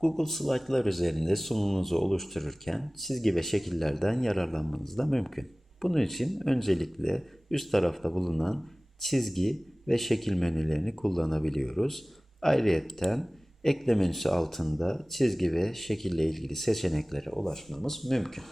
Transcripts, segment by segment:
Google Slide'lar üzerinde sunumunuzu oluştururken çizgi ve şekillerden yararlanmanız da mümkün. Bunun için öncelikle üst tarafta bulunan çizgi ve şekil menülerini kullanabiliyoruz. Ayrıyeten ekle menüsü altında çizgi ve şekille ilgili seçeneklere ulaşmamız mümkün.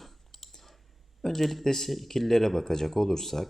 Öncelikle şekillere bakacak olursak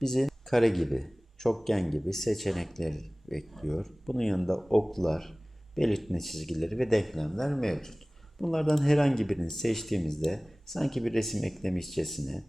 bizi kare gibi, çokgen gibi seçenekler bekliyor. Bunun yanında oklar, belirtme çizgileri ve denklemler mevcut. Bunlardan herhangi birini seçtiğimizde sanki bir resim eklemişçesine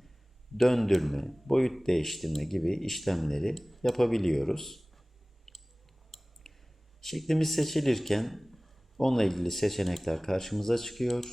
döndürme, boyut değiştirme gibi işlemleri yapabiliyoruz. Şeklimiz seçilirken onunla ilgili seçenekler karşımıza çıkıyor.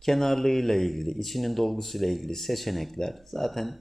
Kenarlığıyla ilgili, içinin dolgusuyla ilgili seçenekler zaten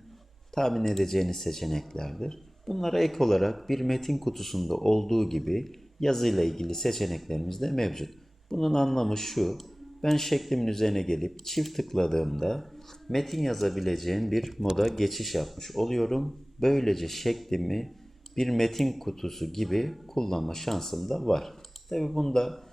tahmin edeceğiniz seçeneklerdir. Bunlara ek olarak bir metin kutusunda olduğu gibi yazıyla ilgili seçeneklerimiz de mevcut. Bunun anlamı şu, ben şeklimin üzerine gelip çift tıkladığımda metin yazabileceğim bir moda geçiş yapmış oluyorum. Böylece şeklimi bir metin kutusu gibi kullanma şansım da var. Tabi bunda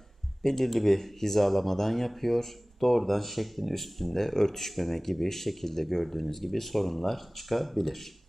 belirli bir hizalamadan yapıyor. Doğrudan şeklin üstünde örtüşmeme gibi şekilde gördüğünüz gibi sorunlar çıkabilir.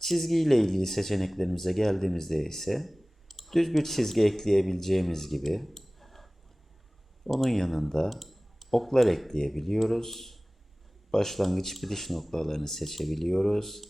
Çizgi ile ilgili seçeneklerimize geldiğimizde ise düz bir çizgi ekleyebileceğimiz gibi onun yanında oklar ekleyebiliyoruz. Başlangıç bitiş noktalarını seçebiliyoruz.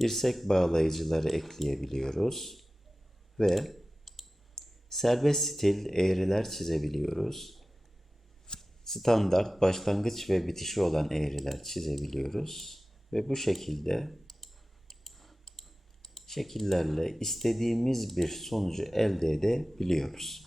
Dirsek bağlayıcıları ekleyebiliyoruz. Ve serbest stil eğriler çizebiliyoruz. Standart başlangıç ve bitişi olan eğriler çizebiliyoruz. Ve bu şekilde şekillerle istediğimiz bir sonucu elde edebiliyoruz.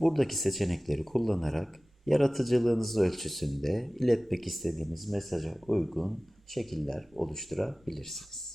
Buradaki seçenekleri kullanarak yaratıcılığınız ölçüsünde iletmek istediğiniz mesaja uygun şekiller oluşturabilirsiniz.